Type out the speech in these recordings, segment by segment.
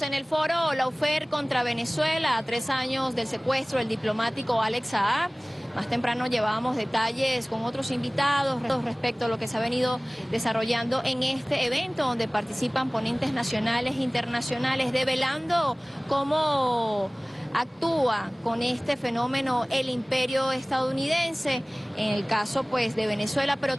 En el foro La UFER contra Venezuela, tres años del secuestro del diplomático Alex Saab. Más temprano llevábamos detalles con otros invitados respecto a lo que se ha venido desarrollando en este evento donde participan ponentes nacionales e internacionales, develando cómo actúa con este fenómeno el imperio estadounidense, en el caso pues de Venezuela, pero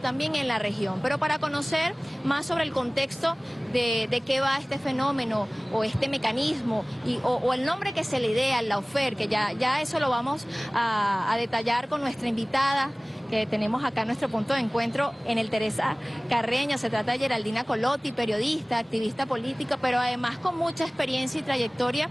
también en la región. Pero para conocer más sobre el contexto de, qué va este fenómeno o este mecanismo y, o, el nombre que se le dé al Laufer, que ya, ya eso lo vamos a, a detallar con nuestra invitada que tenemos acá nuestro punto de encuentro en el Teresa Carreño. Se trata de Geraldina Colotti, periodista, activista política, pero además con mucha experiencia y trayectoria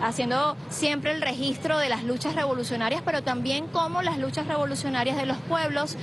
haciendo siempre el registro de las luchas revolucionarias, pero también cómo las luchas revolucionarias de los pueblos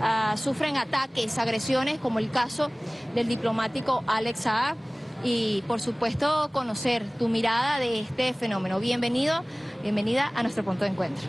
ah, sufren ataques, agresiones, como el caso del diplomático Alex Saab. Y por supuesto conocer tu mirada de este fenómeno. Bienvenido, bienvenida a nuestro punto de encuentro.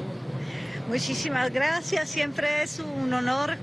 Muchísimas gracias, siempre es un honor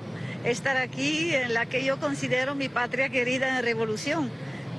estar aquí en la que yo considero mi patria querida en revolución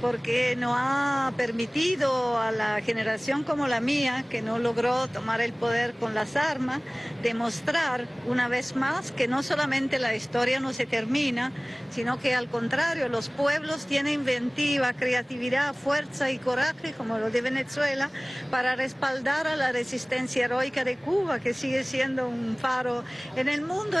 porque no ha permitido a la generación como la mía, que no logró tomar el poder con las armas, demostrar una vez más que no solamente la historia no se termina, sino que al contrario, los pueblos tienen inventiva, creatividad, fuerza y coraje, como lo de Venezuela, para respaldar a la resistencia heroica de Cuba, que sigue siendo un faro en el mundo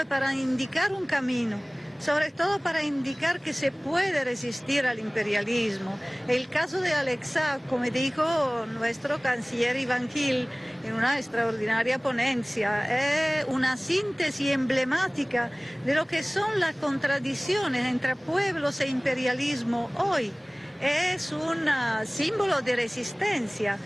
y para indicar un camino sobre todo para indicar que se puede resistir al imperialismo. El caso de Alexa, como dijo nuestro canciller Iván Gil en una extraordinaria ponencia, es una síntesis emblemática de lo que son las contradicciones entre pueblos e imperialismo hoy. Es un símbolo de resistencia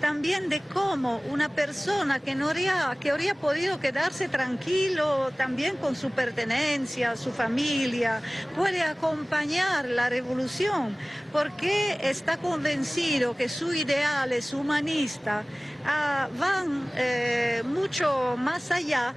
también de cómo una persona que, no habría, que habría podido quedarse tranquilo también con su pertenencia, su familia, puede acompañar la revolución porque está convencido que su ideal es humanista, ah, van eh, mucho más allá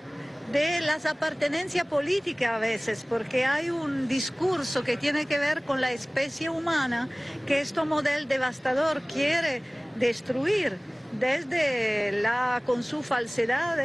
de las apartenencias políticas a veces, porque hay un discurso que tiene que ver con la especie humana que este modelo devastador quiere destruir desde la, con su falsedad,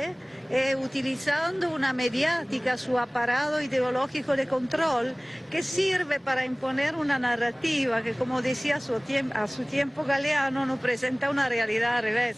eh, utilizando una mediática, su aparato ideológico de control, que sirve para imponer una narrativa que, como decía su, a su tiempo Galeano, nos presenta una realidad al revés.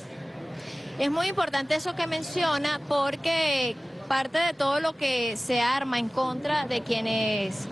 Es muy importante eso que menciona porque parte de todo lo que se arma en contra de quienes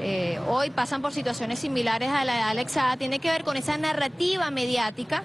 eh, hoy pasan por situaciones similares a la de Alexa tiene que ver con esa narrativa mediática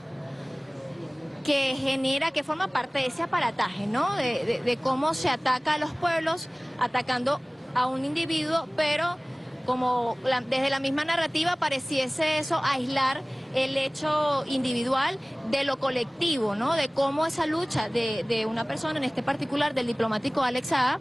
que genera, que forma parte de ese aparataje, ¿no? De, cómo se ataca a los pueblos atacando a un individuo, pero como desde la misma narrativa pareciese eso aislar el hecho individual de lo colectivo, ¿no? De cómo esa lucha de, una persona, en este particular del diplomático Alex A.,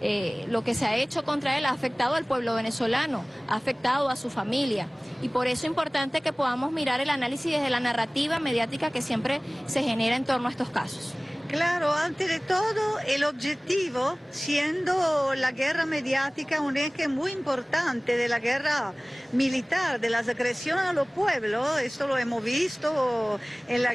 eh, lo que se ha hecho contra él ha afectado al pueblo venezolano, ha afectado a su familia. Y por eso es importante que podamos mirar el análisis desde la narrativa mediática que siempre se genera en torno a estos casos. Claro, antes de todo, el objetivo, siendo la guerra mediática un eje muy importante de la guerra militar, de las agresiones a los pueblos, esto lo hemos visto en la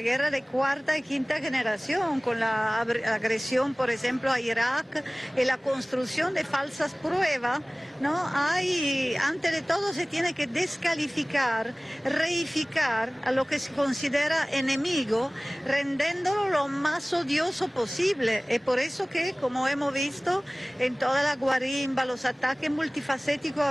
guerra de cuarta y quinta generación, con la agresión, por ejemplo, a Irak, en la construcción de falsas pruebas, ¿no? Hay, antes de todo, se tiene que descalificar, reificar a lo que se considera enemigo, rendiéndolo lo más odioso posible. Es por eso que, como hemos visto en toda la guarimba, los ataques multifacéticos a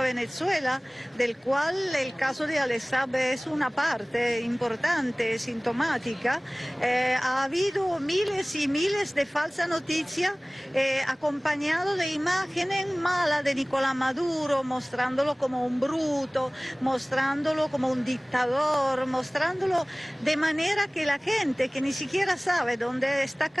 Venezuela, del cual el caso de Alesabe es una parte importante, sintomática, eh, ha habido miles y miles de falsas noticias eh, acompañado de imágenes malas de Nicolás Maduro, mostrándolo como un bruto, mostrándolo como un dictador, mostrándolo de manera que la gente que ni siquiera sabe dónde está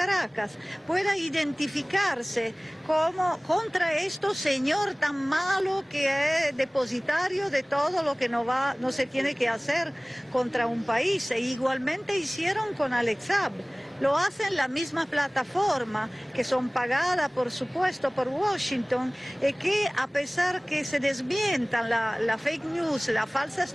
Caracas pueda identificarse como contra este señor tan malo que es depositario de todo lo que no, va, no se tiene que hacer contra un país. E igualmente hicieron con Alexab lo hacen en la misma plataforma, que son pagadas, por supuesto, por Washington, y que a pesar que se desmientan la, la fake news, las falsas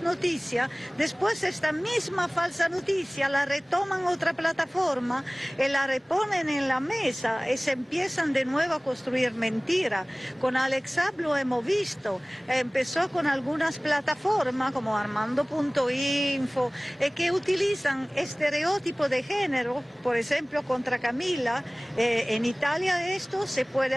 noticias, después esta misma falsa noticia la retoman otra plataforma y la reponen en la mesa y se empiezan de nuevo a construir mentiras. Con Alexa lo hemos visto, empezó con algunas plataformas como Armando.info, que utilizan estereotipos de género, ejemplo, contra Camila. Eh, en Italia esto se puede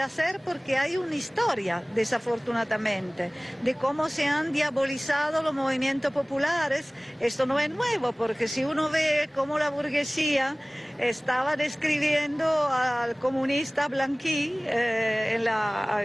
hacer porque hay una historia, desafortunadamente, de cómo se han diabolizado los movimientos populares. Esto no es nuevo, porque si uno ve cómo la burguesía estaba describiendo al comunista Blanqui eh,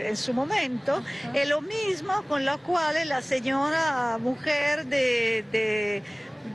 en, su momento, es lo mismo con lo cual la señora mujer de, de,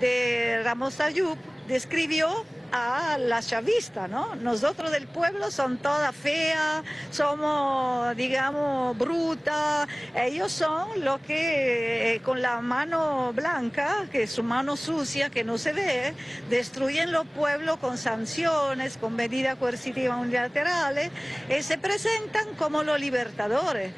de Ramos Ayub describió a la chavista, ¿no? Nosotros del pueblo son todas feas, somos, digamos, brutas. Ellos son los que eh, con la mano blanca, que es su mano sucia, que no se ve, destruyen los pueblos con sanciones, con medidas coercitivas unilaterales, y se presentan como los libertadores.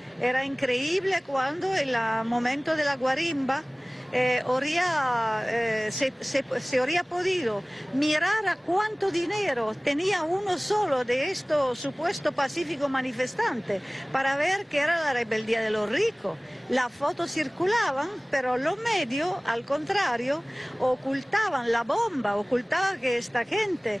Era increíble cuando en el momento de la guarimba, eh, eh, se, se, habría podido mirar a cuánto dinero tenía uno solo de estos supuestos pacíficos manifestantes para ver que era la rebeldía de los ricos. Las fotos circulaban, pero los medios, al contrario, ocultaban la bomba, ocultaban que esta gente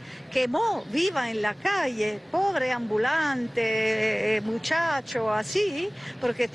quemó viva en la calle, pobre ambulante, eh, muchacho, así, porque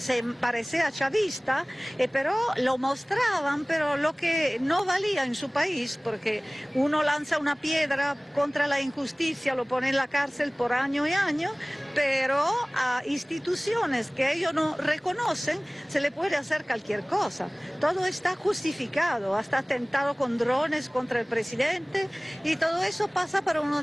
se parecía chavista eh, pero lo mostraban, pero lo que no valía en su país, porque uno lanza una piedra contra la injusticia, lo pone en la cárcel por año y año, pero a instituciones que ellos no reconocen se le puede hacer cualquier cosa. Todo está justificado, hasta atentado con drones contra el presidente y todo eso pasa por una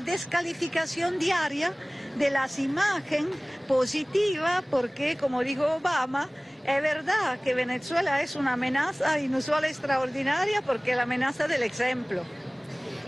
descalificación diaria de las imágenes positivas, porque como dijo Obama, es verdad que Venezuela es una amenaza inusual, extraordinaria, porque la amenaza del ejemplo.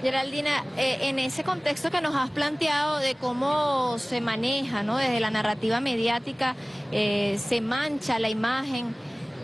Geraldina, eh, en ese contexto que nos has planteado de cómo se maneja, ¿no? desde la narrativa mediática, eh, se mancha la imagen,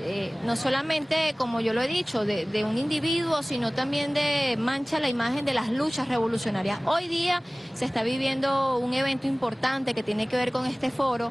eh, no solamente, como yo lo he dicho, de, un individuo, sino también de mancha la imagen de las luchas revolucionarias. Hoy día se está viviendo un evento importante que tiene que ver con este foro,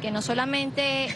que no solamente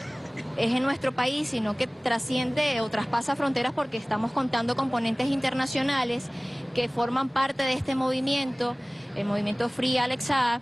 es en nuestro país, sino que trasciende o traspasa fronteras porque estamos contando componentes internacionales que forman parte de este movimiento, el movimiento Free Alexa.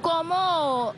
¿Cómo,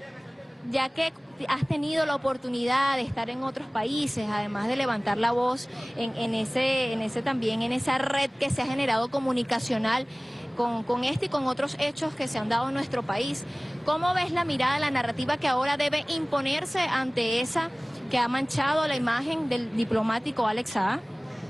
ya que has tenido la oportunidad de estar en otros países, además de levantar la voz en, en ese también, en esa red que se ha generado comunicacional, con, este y con otros hechos que se han dado en nuestro país. ¿Cómo ves la mirada, la narrativa que ahora debe imponerse ante esa que ha manchado la imagen del diplomático Alex Saab?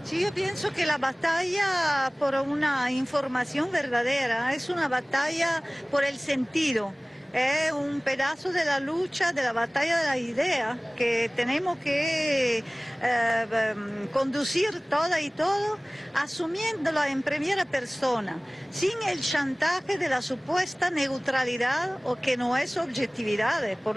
Sí, yo pienso que la batalla por una información verdadera es una batalla por el sentido es un pedazo de la lucha, de la batalla de la idea que tenemos que eh, em, conducir toda y todo asumiéndola en primera persona, sin el chantaje de la supuesta neutralidad o que no es objetividad, por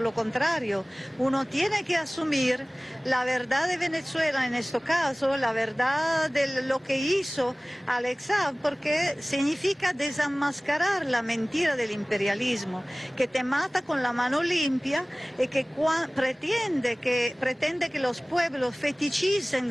lo contrario, uno tiene que asumir la verdad de Venezuela en este caso, la verdad de lo que hizo Alexa, porque significa desenmascarar la mentira del imperialismo, que te mata con la mano limpia y que pretende que, pretende que los pueblos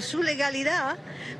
su legalidad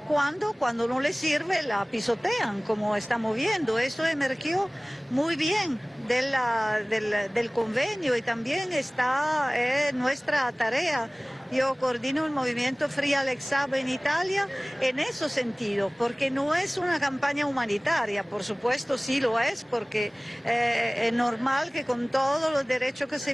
cuando, cuando no les sirve la pisotean, como estamos viendo. Eso emergió muy bien del, del convenio y también está en nuestra tarea yo coordino el movimiento Free Alexab en Italia en ese sentido, porque no es una campaña humanitaria, por supuesto sí lo es, porque eh, es normal que con todos los derechos que se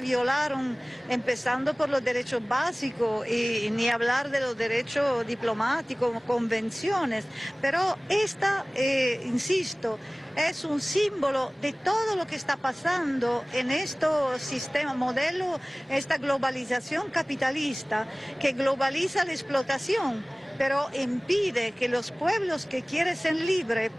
violaron, empezando por los derechos básicos y, ni hablar de los derechos diplomáticos, convenciones, pero esta, eh, insisto, es un símbolo de todo lo que está pasando en este sistema, modelo, esta globalización capitalista que globaliza la explotación pero impide que los pueblos que quieren ser libres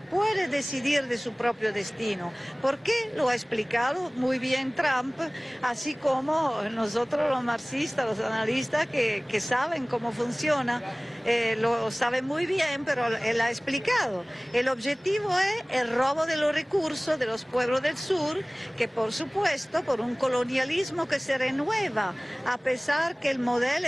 puedan decidir de su propio destino. ¿Por qué? Lo ha explicado muy bien Trump, así como nosotros los marxistas, los analistas que, saben cómo funciona eh, lo sabe muy bien, pero él ha explicado. El objetivo es el robo de los recursos de los pueblos del sur, que por supuesto, por un colonialismo que se renueva, a pesar que el modelo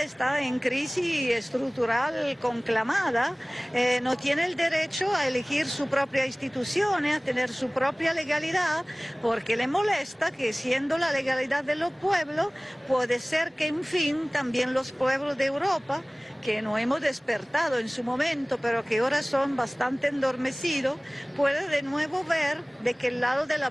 está en crisis estructural conclamada, eh, no tiene el derecho a elegir su propia institución, a tener su propia legalidad, porque le molesta que siendo la legalidad de los pueblos, puede ser que en fin también los pueblos de Europa que no hemos despertado en su momento, pero que ahora son bastante endormecidos, puede de nuevo ver de qué lado de la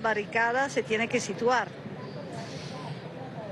barricada se tiene que situar.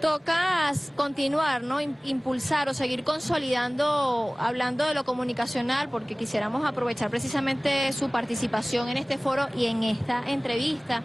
Toca continuar, ¿no? Impulsar o seguir consolidando, hablando de lo comunicacional, porque quisiéramos aprovechar precisamente su participación en este foro y en esta entrevista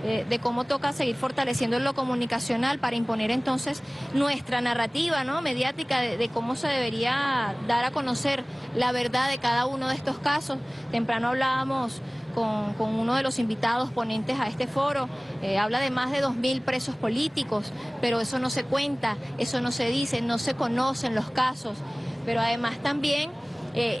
eh, de cómo toca seguir fortaleciendo lo comunicacional para imponer entonces nuestra narrativa ¿no? mediática de, cómo se debería dar a conocer la verdad de cada uno de estos casos. Temprano hablábamos con, uno de los invitados ponentes a este foro. Eh, habla de más de 2.000 presos políticos, pero eso no se cuenta, eso no se dice, no se conocen los casos. Pero además también eh,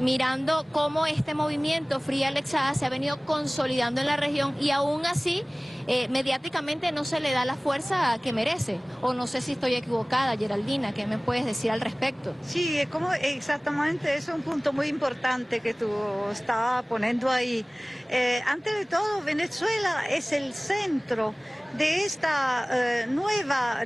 mirando cómo este movimiento Free Alexada se ha venido consolidando en la región y aún así eh, mediáticamente no se le da la fuerza que merece. O no sé si estoy equivocada, Geraldina, ¿qué me puedes decir al respecto? Sí, es como exactamente, es un punto muy importante que tú estabas poniendo ahí. Eh, antes de todo, Venezuela es el centro de esta eh, nueva,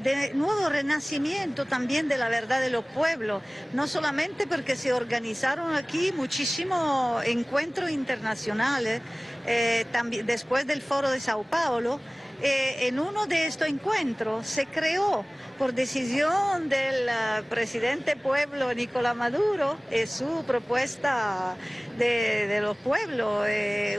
de nuevo renacimiento también de la verdad de los pueblos, no solamente porque se organizaron aquí muchísimos encuentros internacionales, eh, también, después del foro de Sao Paulo, eh, en uno de estos encuentros se creó por decisión del presidente pueblo Nicolás Maduro, su propuesta de, los pueblos, eh,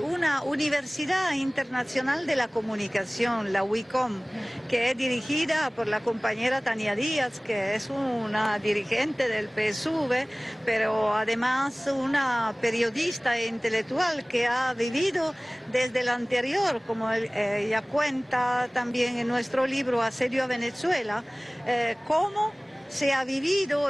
una Universidad Internacional de la Comunicación, la WICOM, que es dirigida por la compañera Tania Díaz, que es una dirigente del PSV, pero además una periodista e intelectual que ha vivido desde el anterior, como eh, ella cuenta también en nuestro libro Asedio a Venezuela, eh, cómo se ha vivido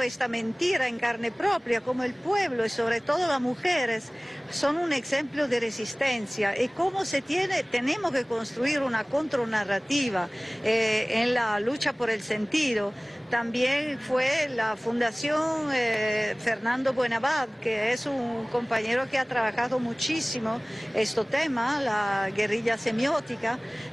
esta mentira en carne propia, como el pueblo y sobre todo las mujeres son un ejemplo de resistencia. Y cómo se tiene, tenemos que construir una contranarrativa eh, en la lucha por el sentido también fue la Fundación eh, Fernando Buenabad, que es un compañero que ha trabajado muchísimo este tema, la guerrilla semiótica.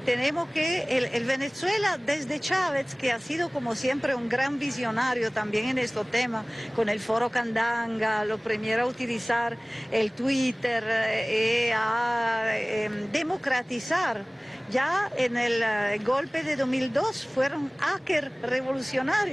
Tenemos que el, Venezuela desde Chávez, que ha sido como siempre un gran visionario también en este tema, con el foro Candanga, lo primero a utilizar el Twitter eh, a em, democratizar ya en el eh, golpe de 2002 fueron hackers revolucionarios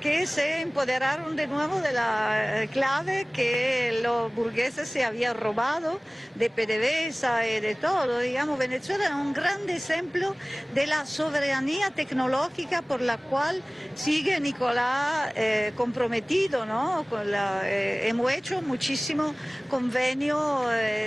que se empoderaron de nuevo de la eh, clave que los burgueses se habían robado de PDVSA y de todo. Digamos, Venezuela es un gran ejemplo de la soberanía tecnológica por la cual sigue Nicolás eh, comprometido, ¿no? Con la, hemos hecho muchísimo convenio,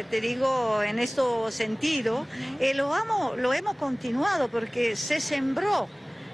te digo, en este sentido, y lo, amo, lo hemos hemos continuado porque se sembró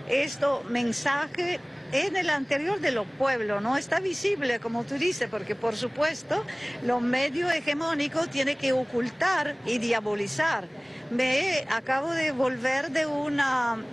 esto mensaje en el anterior de los pueblos, no está visible, como tú dices, porque por supuesto los medios hegemónicos tienen que ocultar y diabolizar. Me acabo de volver de un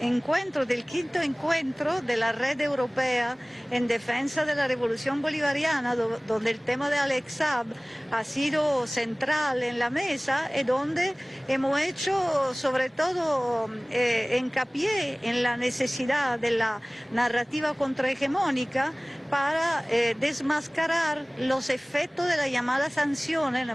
encuentro, del quinto encuentro de la red europea en defensa de la revolución bolivariana, donde el tema de Alex ha sido central en la mesa y donde hemos hecho sobre todo eh, hincapié en la necesidad de la narrativa contrahegemónica para eh, desmascarar los efectos de la llamada sanciones, la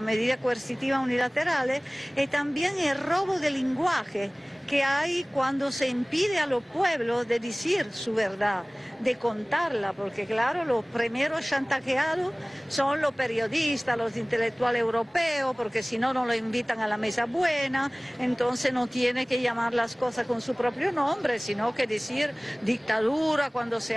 medida coercitiva unilaterales, y también el robo de lenguaje que hay cuando se impide a los pueblos de decir su verdad, de contarla, porque claro, los primeros chantajeados son los periodistas, los intelectuales europeos, porque si no, no lo invitan a la mesa buena, entonces no tiene que llamar las cosas con su propio nombre, sino que decir dictadura cuando se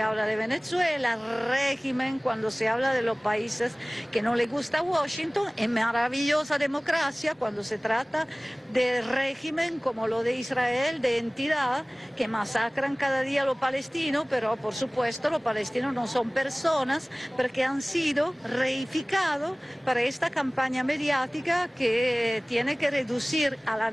habla de Venezuela, régimen cuando se habla de los países que no le gusta a Washington, es maravillosa democracia cuando se trata de régimen como lo de De entidad que masacran cada día a los palestinos, pero por supuesto los palestinos no son personas porque han sido reificados para esta campaña mediática que tiene que reducir a la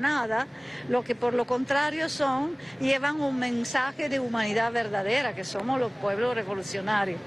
nada lo que por lo contrario son, llevan un mensaje de humanidad verdadera, que somos los pueblos revolucionarios.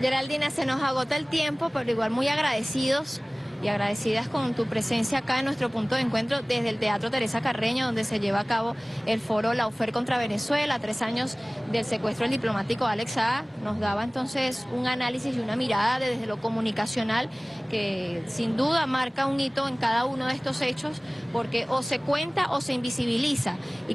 Geraldina, se nos agota el tiempo, pero igual muy agradecidos y agradecidas con tu presencia acá en nuestro punto de encuentro desde el Teatro Teresa Carreño, donde se lleva a cabo el foro La UFER contra Venezuela, tres años del secuestro del diplomático Alex A. Nos daba entonces un análisis y una mirada desde lo comunicacional que sin duda marca un hito en cada uno de estos hechos, porque o se cuenta o se invisibiliza. Y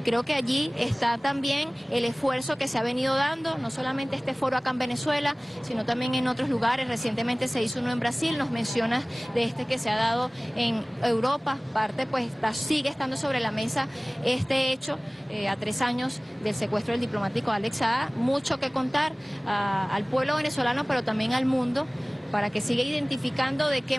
creo que allí está también el esfuerzo que se ha venido dando, no solamente este foro acá en Venezuela, sino también en otros lugares. Recientemente se hizo uno en Brasil, nos mencionas de este que se ha dado en Europa, parte pues sigue estando sobre la mesa este hecho eh, a tres años del secuestro del diplomático Alex A. Mucho que contar al pueblo venezolano, pero también al mundo para que siga identificando de qué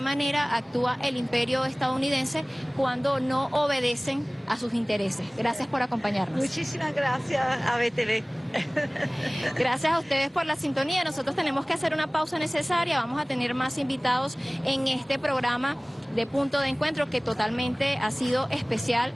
manera actúa el imperio estadounidense cuando no obedecen a sus intereses. Gracias por acompañarnos. Muchísimas gracias a BTV. Gracias a ustedes por la sintonía. Nosotros tenemos que hacer una pausa necesaria. Vamos a tener más invitados en este programa de punto de encuentro que totalmente ha sido especial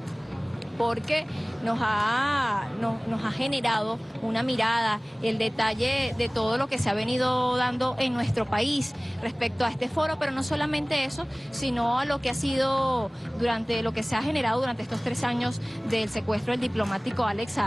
porque nos ha, nos ha generado una mirada, el detalle de todo lo que se ha venido dando en nuestro país respecto a este foro, pero no solamente eso, sino a lo que ha sido durante lo que se ha generado durante estos tres años del secuestro del diplomático Alex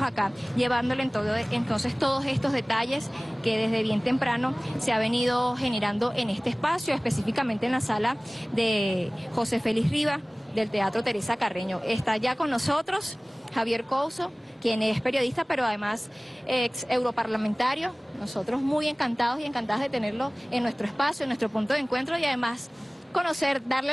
A. llevándole en todo, entonces todos estos detalles que desde bien temprano se ha venido generando en este espacio, específicamente en la sala de José Félix Riva del Teatro Teresa Carreño. Está ya con nosotros Javier Couso, quien es periodista, pero además ex europarlamentario. Nosotros muy encantados y encantadas de tenerlo en nuestro espacio, en nuestro punto de encuentro y además conocer, darle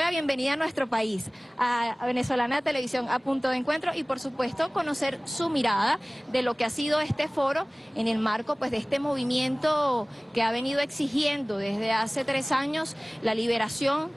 la bienvenida a nuestro país, a, Venezolana Televisión a punto de encuentro y por supuesto conocer su mirada de lo que ha sido este foro en el marco pues de este movimiento que ha venido exigiendo desde hace tres años la liberación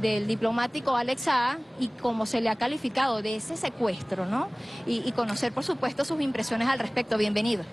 del diplomático Alex A y cómo se le ha calificado de ese secuestro, ¿no? Y conocer por supuesto sus impresiones al respecto. Bienvenido.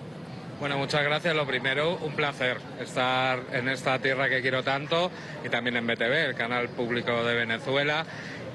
Bueno, muchas gracias. Lo primero, un placer estar en esta tierra que quiero tanto y también en BTV, el canal público de Venezuela,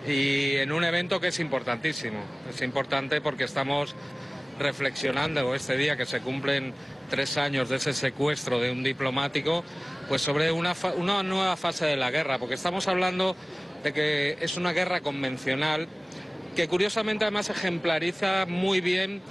y en un evento que es importantísimo. Es importante porque estamos reflexionando este día que se cumplen tres años de ese secuestro de un diplomático, pues sobre una, una nueva fase de la guerra, porque estamos hablando de que es una guerra convencional que curiosamente además ejemplariza muy bien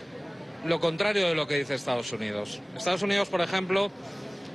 lo contrario de lo que dice Estados Unidos. Estados Unidos, por ejemplo,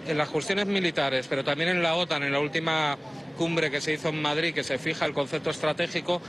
en las cuestiones militares, pero también en la OTAN, en la última cumbre que se hizo en Madrid, que se fija el concepto estratégico,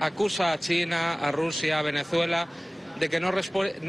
acusa a China, a Rusia, a Venezuela de que no,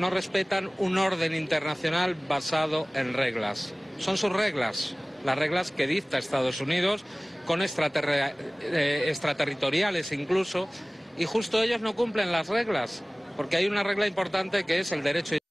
respetan un orden internacional basado en reglas. Son sus reglas, las reglas que dicta Estados Unidos, con eh, extraterritoriales incluso, y justo ellos no cumplen las reglas porque hay una regla importante que es el derecho a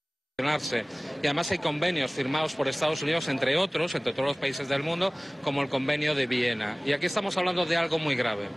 y además hay convenios firmados por Estados Unidos, entre otros, entre todos los países del mundo, como el convenio de Viena. Y aquí estamos hablando de algo muy grave,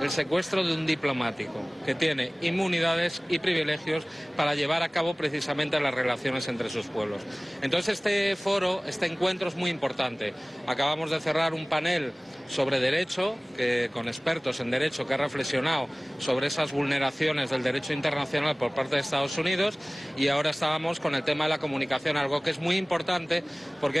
el secuestro de un diplomático que tiene inmunidades y privilegios para llevar a cabo precisamente las relaciones entre sus pueblos. Entonces este foro, este encuentro es muy importante. Acabamos de cerrar un panel sobre derecho, que, con expertos en derecho que ha reflexionado sobre esas vulneraciones del derecho internacional por parte de Estados Unidos y ahora estábamos con el tema de la comunicación, algo que es muy importante porque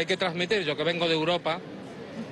hay que transmitir, yo que vengo de Europa,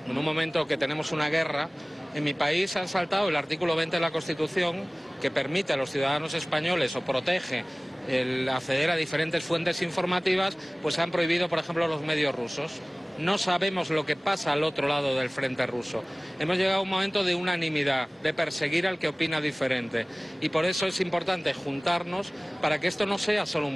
En un momento que tenemos una guerra, en mi país han saltado el artículo 20 de la Constitución que permite a los ciudadanos españoles o protege el acceder a diferentes fuentes informativas, pues han prohibido, por ejemplo, los medios rusos no sabemos lo que pasa al otro lado del frente ruso. Hemos llegado a un momento de unanimidad, de perseguir al que opina diferente. Y por eso es importante juntarnos para que esto no sea solo un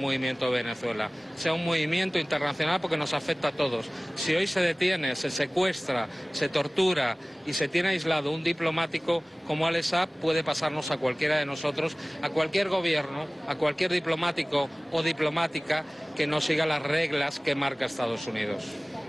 movimiento de Venezuela, sea un movimiento internacional porque nos afecta a todos. Si hoy se detiene, se secuestra, se tortura y se tiene aislado un diplomático como Alex puede pasarnos a cualquiera de nosotros, a cualquier gobierno, a cualquier diplomático o diplomática que no siga las reglas que marca Estados Unidos.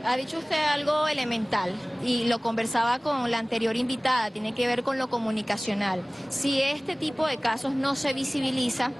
Ha dicho usted algo elemental y lo conversaba con la anterior invitada, tiene que ver con lo comunicacional. Si este tipo de casos no se visibiliza,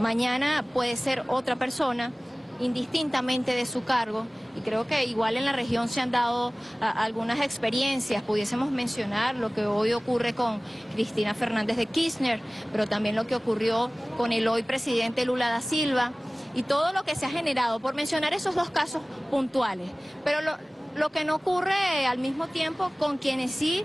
mañana puede ser otra persona indistintamente de su cargo y creo que igual en la región se han dado algunas experiencias, pudiésemos mencionar lo que hoy ocurre con Cristina Fernández de Kirchner, pero también lo que ocurrió con el hoy presidente Lula da Silva y todo lo que se ha generado, por mencionar esos dos casos puntuales. Pero lo, lo que no ocurre al mismo tiempo con quienes sí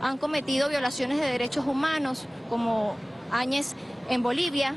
han cometido violaciones de derechos humanos, como Áñez en Bolivia,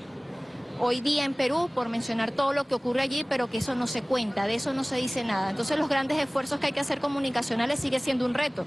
hoy día en Perú, por mencionar todo lo que ocurre allí, pero que eso no se cuenta, de eso no se dice nada. Entonces los grandes esfuerzos que hay que hacer comunicacionales sigue siendo un reto.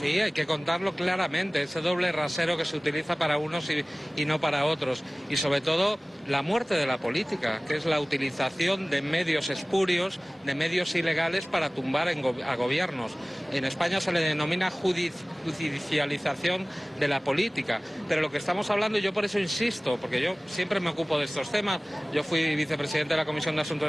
Sí, hay que contarlo claramente, ese doble rasero que se utiliza para unos y, no para otros. Y sobre todo la muerte de la política, que es la utilización de medios espurios, de medios ilegales para tumbar a gobiernos. En España se le denomina judicialización de la política. Pero lo que estamos hablando, y yo por eso insisto, porque yo siempre me ocupo de estos temas, yo fui vicepresidente de la Comisión de Asuntos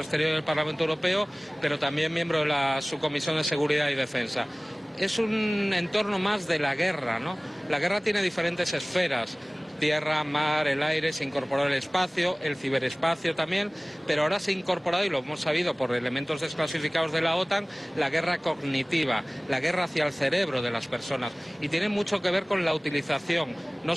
Exteriores del Parlamento Europeo, pero también miembro de la Subcomisión de Seguridad y Defensa es un entorno más de la guerra, ¿no? La guerra tiene diferentes esferas, tierra, mar, el aire, se incorporó el espacio, el ciberespacio también, pero ahora se ha incorporado, y lo hemos sabido por elementos desclasificados de la OTAN, la guerra cognitiva, la guerra hacia el cerebro de las personas. Y tiene mucho que ver con la utilización no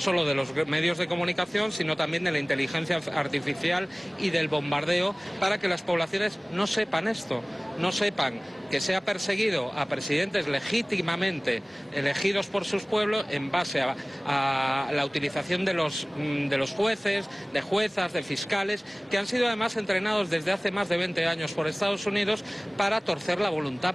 solo de los medios de comunicación, sino también de la inteligencia artificial y del bombardeo para que las poblaciones no sepan esto, no sepan que se ha perseguido a presidentes legítimamente elegidos por sus pueblos en base a, la utilización de los, mm, de los jueces, de juezas, de fiscales, que han sido además entrenados desde hace más de 20 años por Estados Unidos para torcer la voluntad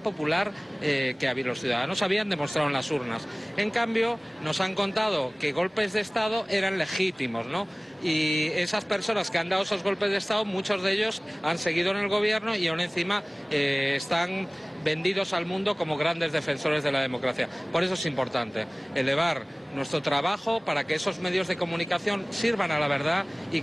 popular eh, que los ciudadanos habían demostrado en las urnas. En cambio, nos han contado que golpes de Estado eran legítimos, ¿no? y esas personas que han dado esos golpes de Estado, muchos de ellos han seguido en el gobierno y aún encima eh, están vendidos al mundo como grandes defensores de la democracia. Por eso es importante elevar nuestro trabajo para que esos medios de comunicación sirvan a la verdad y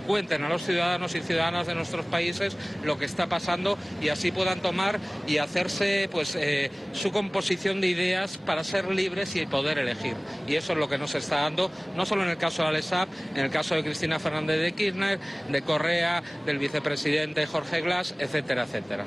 cuenten a los ciudadanos y ciudadanas de nuestros países lo que está pasando y así puedan tomar y hacerse pues eh, su composición de ideas para ser libres y poder elegir. Y eso es lo que nos está dando, no solo en el caso de Alesap, en el caso de Cristina Fernández de Kirchner, de Correa, del vicepresidente Jorge Glass, etcétera, etcétera.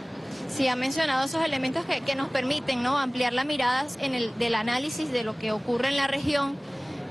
Sí, ha mencionado esos elementos que, nos permiten ¿no? ampliar la mirada en el, del análisis de lo que ocurre en la región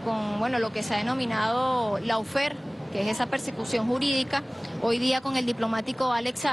con bueno, lo que se ha denominado la UFER, que es esa persecución jurídica, hoy día con el diplomático Alex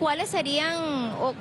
¿Cuáles serían, o,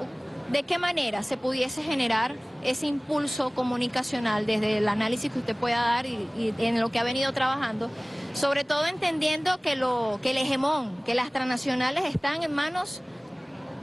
de qué manera se pudiese generar ese impulso comunicacional desde el análisis que usted pueda dar y, y en lo que ha venido trabajando? Sobre todo entendiendo que, lo, que el hegemón, que las transnacionales están en manos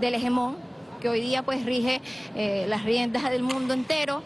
del hegemón, que hoy día pues rige eh, las riendas del mundo entero,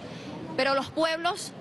pero los pueblos,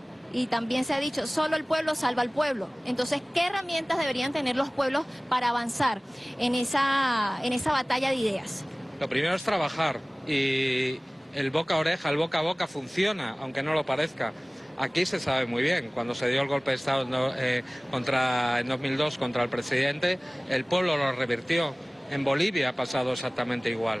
y también se ha dicho, solo el pueblo salva al pueblo. Entonces, ¿qué herramientas deberían tener los pueblos para avanzar en esa, en esa batalla de ideas? Lo primero es trabajar y el boca a oreja, el boca a boca funciona, aunque no lo parezca. Aquí se sabe muy bien, cuando se dio el golpe de Estado eh, contra, en 2002 contra el presidente, el pueblo lo revirtió en Bolivia ha pasado exactamente igual.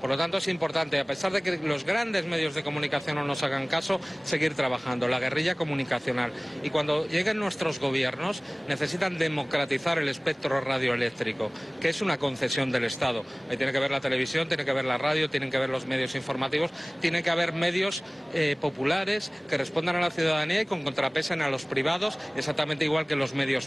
Por lo tanto, es importante, a pesar de que los grandes medios de comunicación no nos hagan caso, seguir trabajando, la guerrilla comunicacional. Y cuando lleguen nuestros gobiernos, necesitan democratizar el espectro radioeléctrico, que es una concesión del Estado. Ahí tiene que ver la televisión, tiene que ver la radio, tienen que ver los medios informativos, tiene que haber medios eh, populares que respondan a la ciudadanía y con contrapesen a los privados, exactamente igual que los medios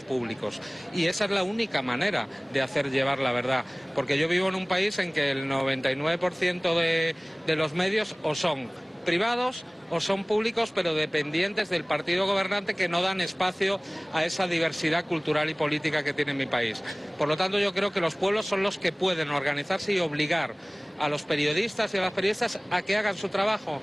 públicos. Y esa es la única manera de hacer llevar la verdad porque yo vivo en un país en que el 99% de, de los medios o son privados o son públicos pero dependientes del partido gobernante que no dan espacio a esa diversidad cultural y política que tiene mi país. Por lo tanto, yo creo que los pueblos son los que pueden organizarse y obligar a los periodistas y a las periodistas a que hagan su trabajo.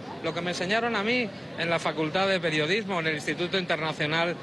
Lo que me enseñaron a mí en la Facultad de Periodismo, en el Instituto Internacional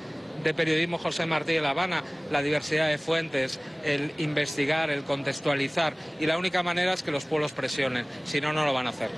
de Periodismo José Martí de La Habana, la diversidad de fuentes, el investigar, el contextualizar. Y la única manera es que los pueblos presionen, si no, no lo van a hacer.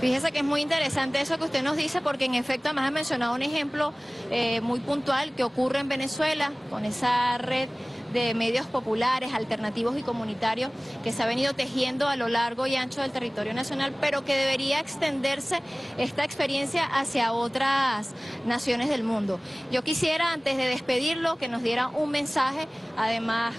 Fíjese que es muy interesante eso que usted nos dice porque en efecto además ha mencionado un ejemplo eh, muy puntual que ocurre en Venezuela con esa red de medios populares, alternativos y comunitarios que se ha venido tejiendo a lo largo y ancho del territorio nacional, pero que debería extenderse esta experiencia hacia otras naciones del mundo. Yo quisiera, antes de despedirlo, que nos diera un mensaje, además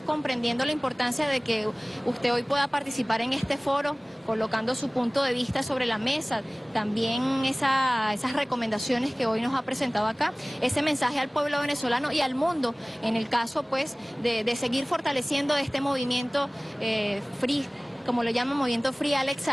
comprendiendo la importancia de que usted hoy pueda participar en este foro, colocando su punto de vista sobre la mesa, también esas recomendaciones que hoy nos ha presentado acá, ese mensaje al pueblo venezolano y al mundo, en el caso pues de de, seguir fortaleciendo este movimiento eh, free, como lo llama movimiento Free Alex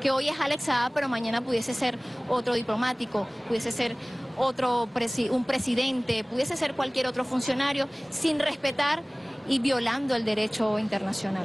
que hoy es Alex pero mañana pudiese ser otro diplomático, pudiese ser otro un presidente, pudiese ser cualquier otro funcionario, sin respetar y violando el derecho internacional.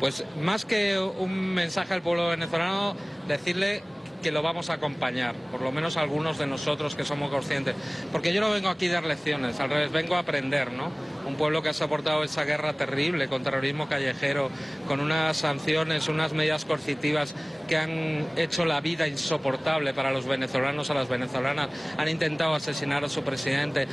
Pues más que un mensaje al pueblo venezolano, decirle que lo vamos a acompañar, por lo menos algunos de nosotros que somos conscientes. Porque yo no vengo aquí a dar lecciones, al revés, vengo a aprender, ¿no? Un pueblo que ha soportado esa guerra terrible con terrorismo callejero, con unas sanciones, unas medidas coercitivas que han hecho la vida insoportable para los venezolanos, a las venezolanas, han intentado asesinar a su presidente,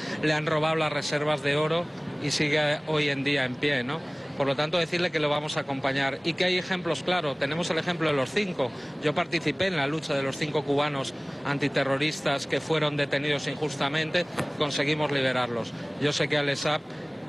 le han robado las reservas de oro y sigue hoy en día en pie, ¿no? Por lo tanto, decirle que lo vamos a acompañar y que hay ejemplos claros. Tenemos el ejemplo de los cinco. Yo participé en la lucha de los cinco cubanos antiterroristas que fueron detenidos injustamente. Conseguimos liberarlos. Yo sé que Alesap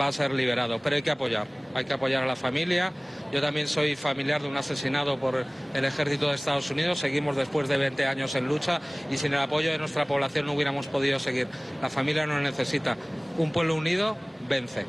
va a ser liberado, pero hay que apoyar. Hay que apoyar a la familia. Yo también soy familiar de un asesinado por el ejército de Estados Unidos. Seguimos después de 20 años en lucha y sin el apoyo de nuestra población no hubiéramos podido seguir. La familia nos necesita. Un pueblo unido vence.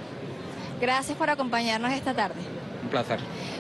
Gracias por acompañarnos esta tarde. Un placer.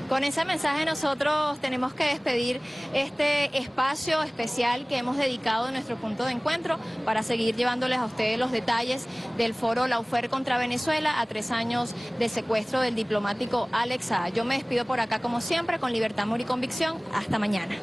Con ese mensaje nosotros tenemos que despedir este espacio especial que hemos dedicado a nuestro punto de encuentro para seguir llevándoles a ustedes los detalles del foro Laufer contra Venezuela a tres años de secuestro del diplomático Alex. Yo me despido por acá como siempre con libertad, amor y convicción. Hasta mañana.